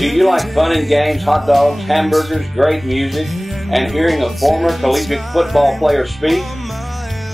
you like fun and games, hot dogs, hamburgers, great music, and hearing a former collegiate football player speak,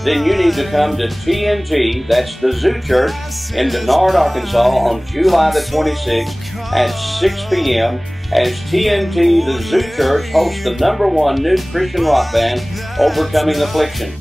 then you need to come to TNT, that's the Zoo Church in Dennard, Arkansas on July the 26th at 6 p.m. as TNT, the Zoo Church, hosts the number one new Christian rock band, Overcoming Affliction,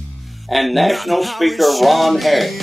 and national speaker Ron Harris.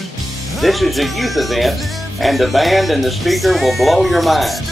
This is a youth event, and the band and the speaker will blow your mind.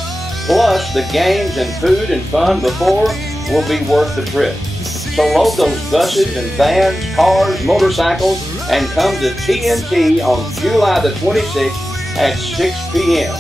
Plus, the games and food and fun before will be worth the trip. So load those buses and vans, cars, motorcycles, and come to TNT on July the 26th at 6 p.m.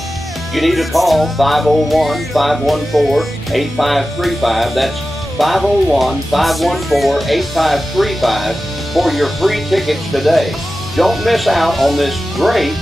You need to call 501-514-8535. That's 501-514-8535 for your free tickets today. Don't miss out on this great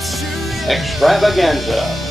extravaganza.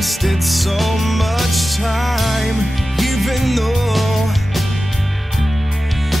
wasted so much time, even though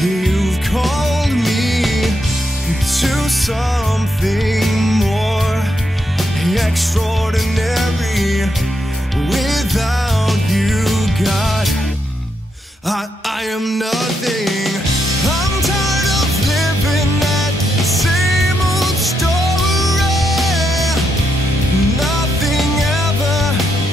you've called me to something more extraordinary without.